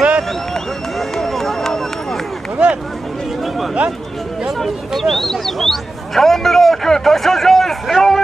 Ömer. Ömer. Lan. Can bir akı taşacağız diyor.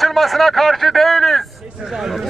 Açılmasına karşı değiliz.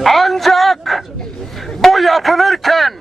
Ancak bu yapılırken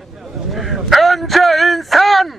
önce insan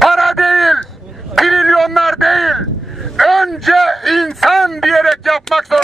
para değil, trilyonlar değil, önce insan diyerek yapmak zorundayız.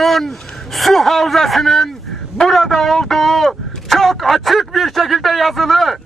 Suyunun su havzasının burada olduğu çok açık bir şekilde yazılı.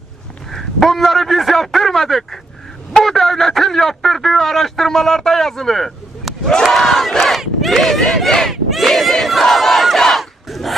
Bunları biz yaptırmadık. Bu devletin yaptırdığı araştırmalarda yazılı.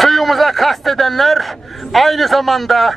Suyumuza kastedenler aynı zamanda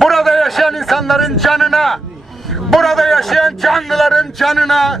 burada yaşayan insanların canına, burada yaşayan canlıların canına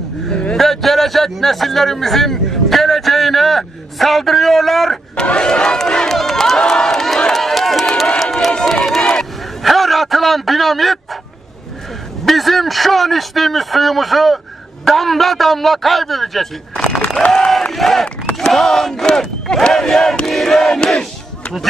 ve gelecek nesillerimizin saldırıyorlar. Her atılan dinamit bizim şu an içtiğimiz suyumuzu damla damla kaybedecek.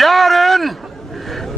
Yarın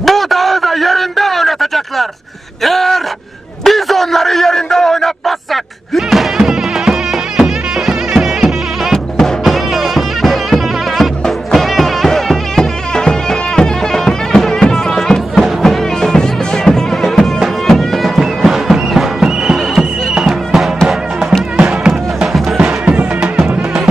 bu dağı da yerinden oynatacaklar. Eğer biz onları yerinden oynatmazsak.